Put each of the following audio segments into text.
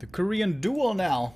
The Korean duel now.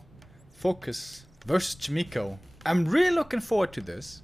Focus versus Chaemiko. I'm really looking forward to this.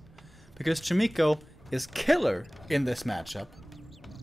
Because Chaemiko is killer in this matchup.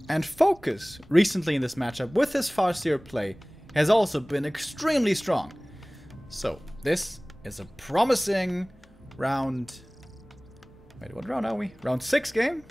And Focus, recently in this matchup, with his Farseer play, has also been extremely strong. So, this is a promising round... Wait, what round are we? Round 6 game?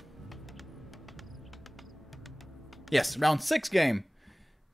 Yes, round 6 game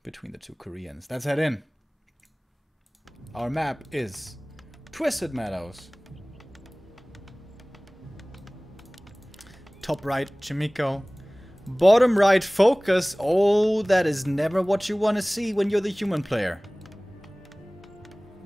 between the two Koreans. Let's head in. Our map is Twisted Meadows. Top right, Chaemiko. Bottom right, Focus. Oh, that is never what you want to see when you're the human player.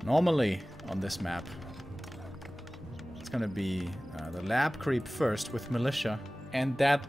Normally, on this map, it's gonna be uh, the lab creep first with Militia. And that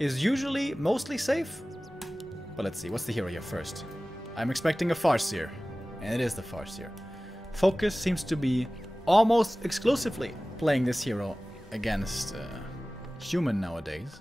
is usually mostly safe. But let's see, what's the hero here first? I'm expecting a Farseer. And it is the Farseer. Focus seems to be almost exclusively playing this hero against uh, human nowadays.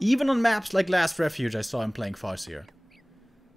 Even on maps like Last Refuge, I saw him playing Farseer.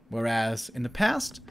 Whereas in the past,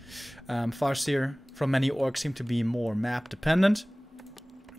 um, Farseer from many orcs seemed to be more map dependent.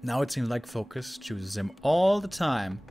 Now it seems like Focus chooses him all the time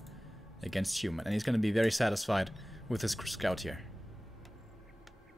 against human. And he's going to be very satisfied with his scout here.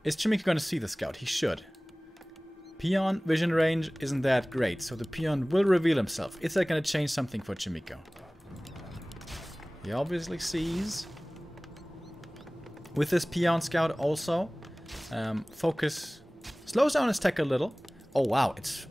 Is Chaemiko going to see the scout? He should. Peon vision range isn't that great, so the peon will reveal himself. Is that going to change something for Chaemiko? He obviously sees. With this peon scout also, um, focus slows down his tech a little. Oh wow, it's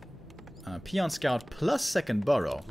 uh, peon scout plus second burrow.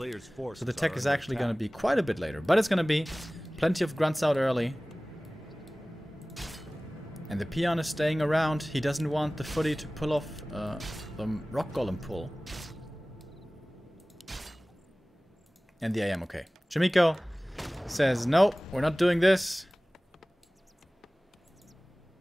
So the tech is actually going to be quite a bit later, but it's going to be plenty of grunts out early. And the peon is staying around. He doesn't want the footy to pull off uh, the rock golem pull. And the AM, okay. Chaemiko says, no, we're not doing this.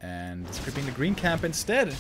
And it's creeping the green camp instead.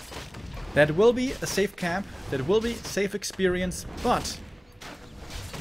That will be a safe camp. That will be safe experience. But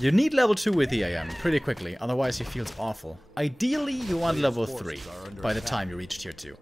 you need level 2 with the AM pretty quickly. Otherwise he feels awful. Ideally you want level 3 by the time you reach tier 2.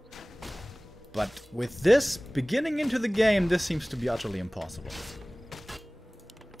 But with this, beginning into the game, this seems to be utterly impossible.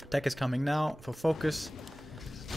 Tech is coming now for focus.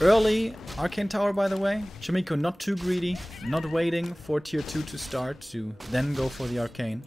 Early Arcane Tower, by the way. Chaemiko not too greedy, not waiting for tier 2 to start to then go for the Arcane.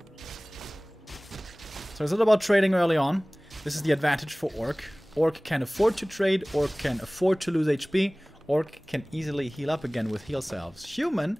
So it's all about trading early on. This is the advantage for Orc. Orc can afford to trade, Orc can afford to lose HP, Orc can easily heal up again with heal salves. Human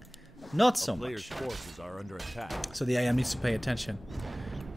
not so much. So the AM needs to pay attention.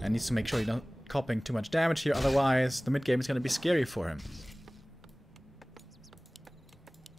And needs to make sure he's not copying too much damage here, otherwise the mid game is going to be scary for him.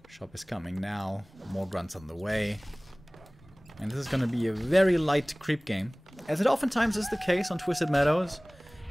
Shop is coming now. More grunts on the way. And this is going to be a very light creep game. As it oftentimes is the case on Twisted Meadows.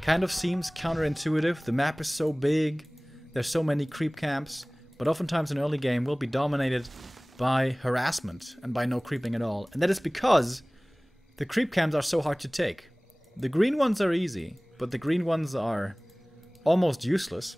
Kind of seems counterintuitive. The map is so big. There's so many creep camps. But oftentimes an early game will be dominated by harassment and by no creeping at all. And that is because the creep cams are so hard to take. The green ones are easy, but the green ones are almost useless.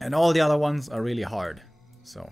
And all the other ones are really hard. So,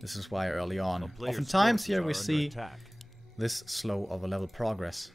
this is why early on, oftentimes here we see attack. this slow of a level progress.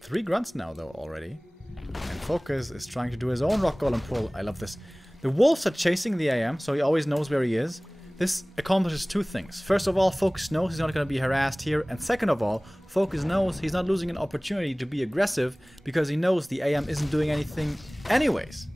Three grunts now though already. And Focus is trying to do his own rock golem pull. I love this. The wolves are chasing the AM, so he always knows where he is. This accomplishes two things. First of all, Focus knows he's not going to be harassed here. And second of all, Focus knows he's not losing an opportunity to be aggressive because he knows the AM isn't doing anything anyways.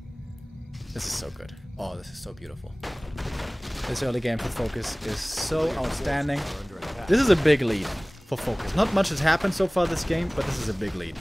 This is so good. Oh, this is so beautiful. This early game for Focus is so outstanding. This is a big lead for Focus. Not much has happened so far this game, but this is a big lead.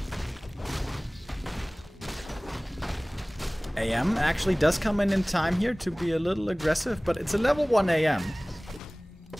AM actually does come in in time here to be a little aggressive, but it's a level 1 AM.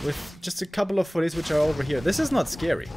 With just a couple of footies which are over here. This is not scary.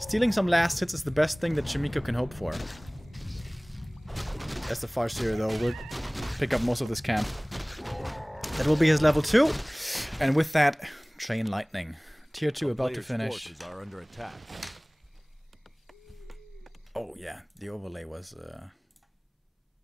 Stealing some last hits is the best thing that Chaemiko can hope for. That's the Farseer though We'll pick up most of this camp. That will be his level 2. And with that, Chain Lightning. Tier 2 about to finish. Oh yeah, the overlay was... Uh,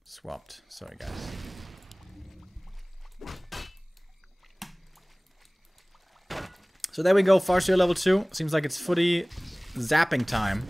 Swapped. Sorry, guys. So there we go, Farseer level 2. Seems like it's footy zapping time.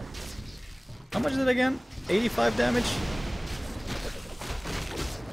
How much is it again? 85 damage?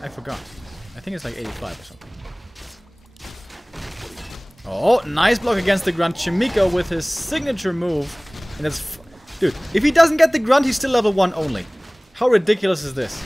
I forgot. I think it's like 85 or something. Oh, nice block against the Grunt. Chaemiko with his signature move. And that's... Dude, if he doesn't get the Grunt, he's still level 1 only. How ridiculous is this?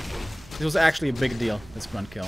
This was actually a big deal, this Grunt kill.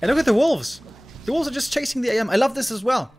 And look at the Wolves. The Wolves are just chasing the AM. I love this as well.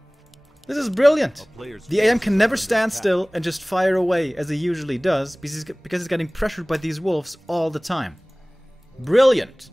This is brilliant. The AM can never stand still and just fire away as he usually does because he's, because he's getting pressured by these wolves all the time. Brilliant.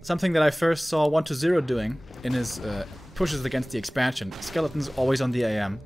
Something that I first saw 120 doing in his uh, pushes against the expansion. Skeletons always on the AM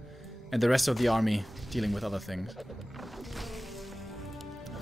and the rest of the army dealing with other things.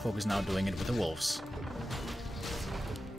Focus now doing it with the wolves.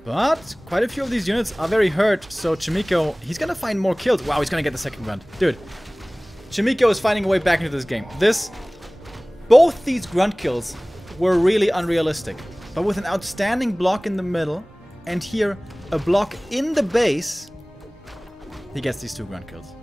But quite a few of these units are very hurt, so Chaemiko, he's gonna find more kills. Wow, he's gonna get the second grunt. Dude, Chaemiko is finding a way back into this game. This, both these grunt kills were really unrealistic. But with an outstanding block in the middle, and here a block in the base, he gets these two grunt kills.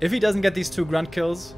If he doesn't get these two grunt kills,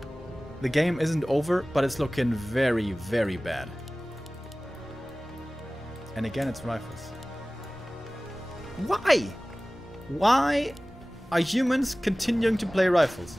the game isn't over, but it's looking very, very bad. And again, it's rifles. Why? Why are humans continuing to play rifles?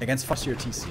Against Fustier TC.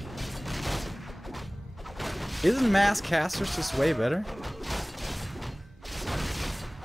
Isn't mass casters just way better?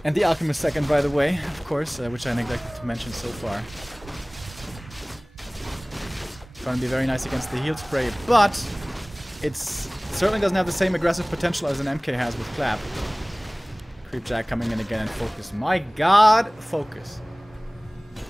And the Alchemist second, by the way, of course, uh, which I neglected to mention so far. Trying to be very nice against the heal spray, but it certainly doesn't have the same aggressive potential as an MK has with Clap. Creepjack coming in again and focus. My god, focus.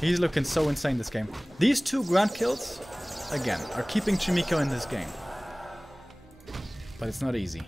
He's looking so insane this game. These two grunt kills, again, are keeping Chaemiko in this game. But it's not easy.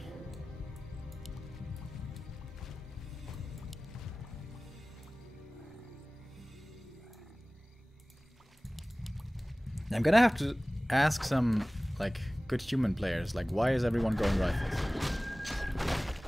I'm gonna have to ask some, like, good human players, like, why is everyone going rifles?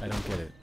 I don't get it.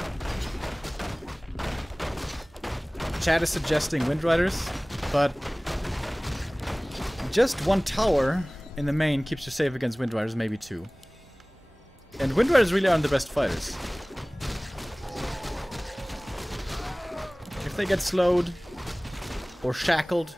Chat is suggesting Wind Riders, but just one tower in the main keeps you safe against Wind Riders, maybe two. And Wind Riders really aren't the best fighters. If they get slowed or shackled,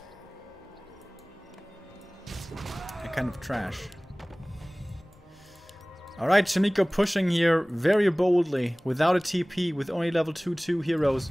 they're kind of trash. Alright, Chaemiko pushing here very boldly, without a TP, with only level 2-2 heroes.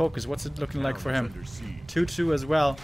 Focus, what's it looking like for him? 2-2 as well.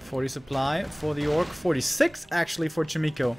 40 supply for the Orc. 46 actually for Chaemiko.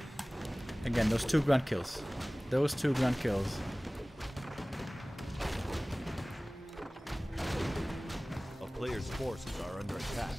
Again, those two grunt kills. Those two grunt kills. A player's forces are under attack.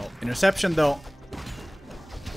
Oh, interception though.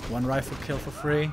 One rifle kill for free.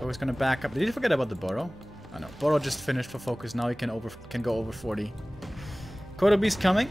Always gonna back up. Did you forget about the burrow? I know. burrow just finished for focus. Now he can over can go over 40. Kotobi's coming.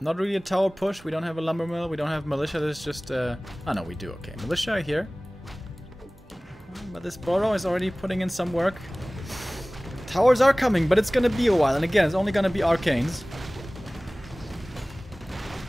Not really a tower push. We don't have a lumber mill. We don't have militia. There's just... Uh... Oh, no, we do. Okay. Militia here. But this burrow is already putting in some work. Towers are coming, but it's gonna be a while. And again, it's only gonna be arcanes.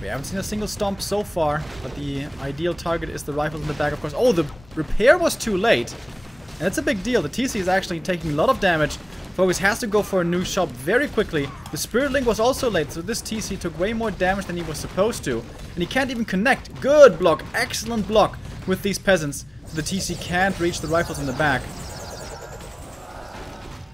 We haven't seen a single stomp so far, but the ideal target is the rifles in the back, of course. Oh, the repair was too late. And that's a big deal. The TC is actually taking a lot of damage. Focus has to go for a new shop very quickly. The Spirit Link was also late, so this TC took way more damage than he was supposed to. And he can't even connect. Good block. Excellent block with these peasants. So the TC can't reach the rifles in the back.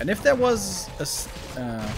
And if there was a, uh,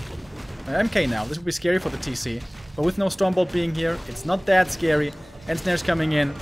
MK now, this would be scary for the TC. But with no Stormbolt being here, it's not that scary. And Snare's coming in.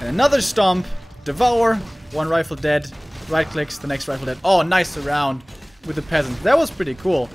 And another Stomp. Devour. One rifle dead. Right clicks, the next rifle dead. Oh, nice round with the peasant. That was pretty cool.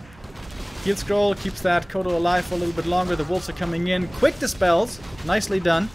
Heal Scroll keeps that Kodo alive for a little bit longer. The wolves are coming in. Quick dispels. Nicely done.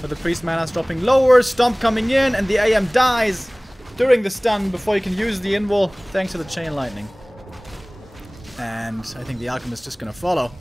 But the priest mana's dropping lower. Stomp coming in. And the AM dies during the stun before you can use the invul thanks to the chain lightning. And I think the alchemist is just gonna follow.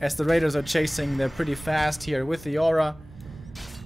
As the raiders are chasing, they're pretty fast here with the aura.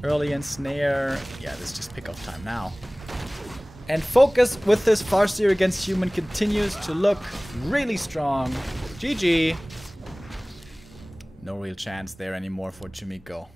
Early ensnare. Yeah, this is just pick off time now. And focus with this Farseer against human continues to look really strong. GG. No real chance there anymore for Chaemiko.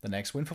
The next win for